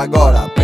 agora.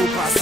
culpa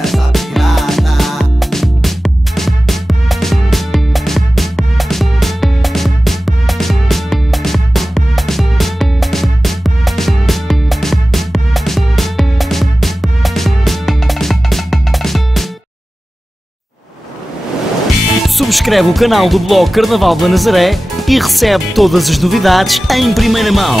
subscreve o canal do blog Carnaval da Nazaré e recebe todas as novidades em primeira mão.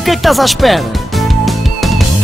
O que é que estás à espera?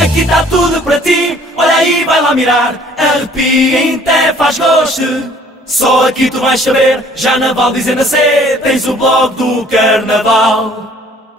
Aqui está tudo para ti, olha aí, vai lá mirar, arrepia até faz gosto. Só aqui tu vais saber, já na Val dizendo a ser, tens o blog do Carnaval.